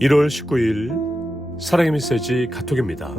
1월 19일 사랑의 메시지 카톡입니다.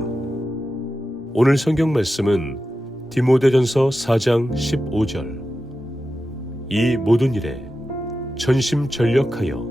오늘 성경 말씀은 디모데전서 4장 15절 이 모든 일에 전심 전력하여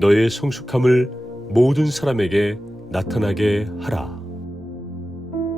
너의 성숙함을 모든 사람에게 나타나게 하라.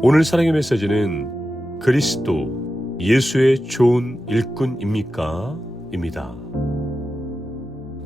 오늘 사랑의 메시지는 그리스도 예수의 좋은 일꾼입니까? 입니다.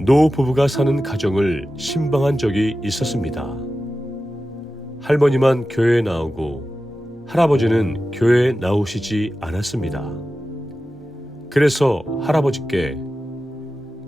노 부부가 사는 가정을 신방한 적이 있었습니다. 할머니만 교회에 나오고 할아버지는 교회에 나오시지 않았습니다. 그래서 할아버지께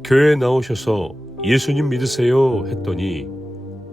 교회에 나오셔서 예수님 믿으세요 했더니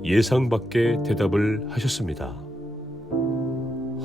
예상 밖의 대답을 하셨습니다.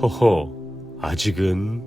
허허, 아직은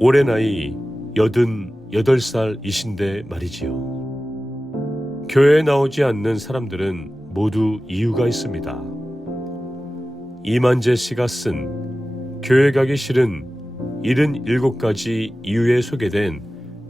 올해 나이 여든 여덟 살이신데 말이지요. 교회에 나오지 않는 사람들은 모두 이유가 있습니다. 이만재 씨가 쓴 교회 가기 싫은 77가지 이유에 소개된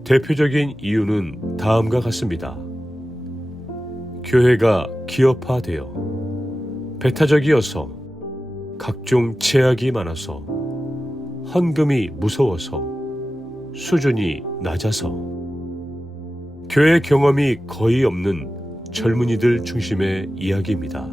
대표적인 이유는 다음과 같습니다. 교회가 기업화되어 배타적이어서 각종 제약이 많아서 헌금이 무서워서 수준이 낮아서 교회 경험이 거의 없는 젊은이들 중심의 이야기입니다.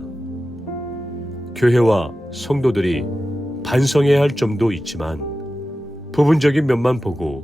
교회와 성도들이 반성해야 할 점도 있지만 부분적인 면만 보고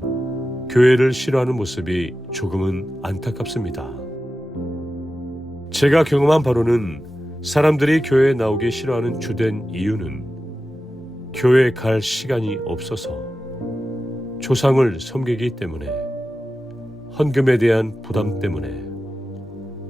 교회를 싫어하는 모습이 조금은 안타깝습니다. 제가 경험한 바로는 사람들이 교회에 나오기 싫어하는 주된 이유는 교회에 갈 시간이 없어서 조상을 섬기기 때문에 헌금에 대한 부담 때문에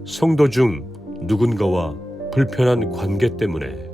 성도 중 누군가와 불편한 관계 때문에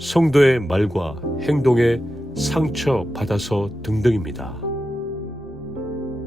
성도의 말과 행동에 상처 받아서 등등입니다.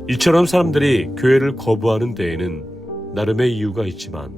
이처럼 사람들이 교회를 거부하는 데에는 나름의 이유가 있지만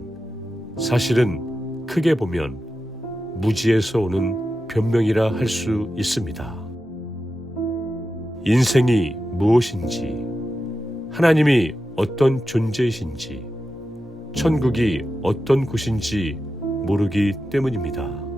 사실은 크게 보면 무지에서 오는 변명이라 할 수 있습니다. 인생이 무엇인지 하나님이 어떤 존재이신지, 천국이 어떤 곳인지 모르기 때문입니다.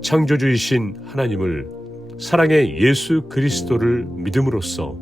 창조주이신 하나님을 사랑의 예수 그리스도를 믿음으로써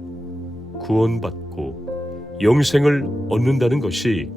구원받고 영생을 얻는다는 것이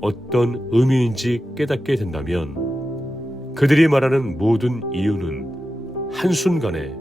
어떤 의미인지 깨닫게 된다면 그들이 말하는 모든 이유는 한순간에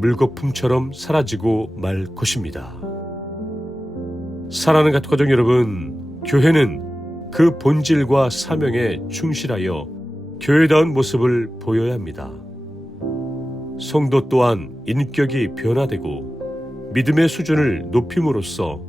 물거품처럼 사라지고 말 것입니다. 사랑하는 가족 여러분, 교회는 그 본질과 사명에 충실하여 교회다운 모습을 보여야 합니다. 성도 또한 인격이 변화되고 믿음의 수준을 높임으로써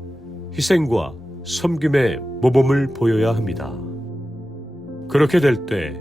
희생과 섬김의 모범을 보여야 합니다. 그렇게 될 때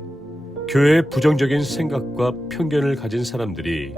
교회의 부정적인 생각과 편견을 가진 사람들이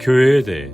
교회에 대해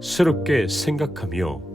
새롭게 생각하며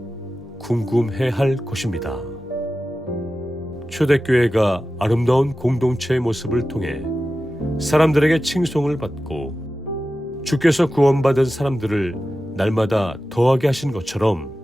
궁금해 할 것입니다. 초대교회가 아름다운 공동체의 모습을 통해 사람들에게 칭송을 받고 주께서 구원받은 사람들을 날마다 더하게 하신 것처럼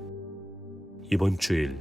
이번 주일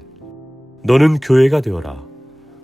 너는 교회가 되어라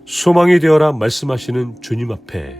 소망이 되어라 말씀하시는 주님 앞에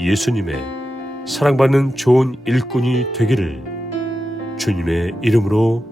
예수님의 사랑받는 좋은 일꾼이 되기를 주님의 이름으로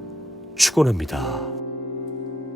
축원합니다.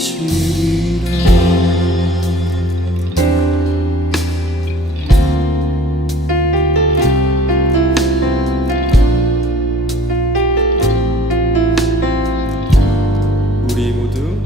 주님, 우리 모두,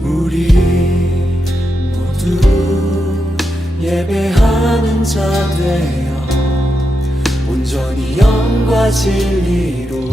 우리 모두 예배하는 자 되어 온전히 영과 진리로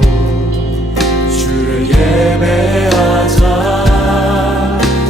예배하자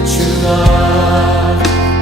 주나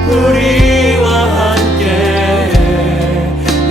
우리와 함께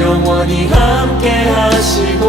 영원히 함께 하시고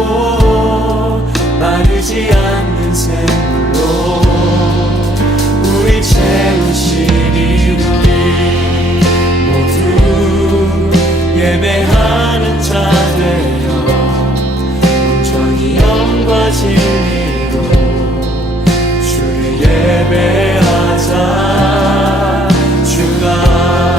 마르지 않는 샘물로 우리 채우시니 우리 모두 예배하는 자들.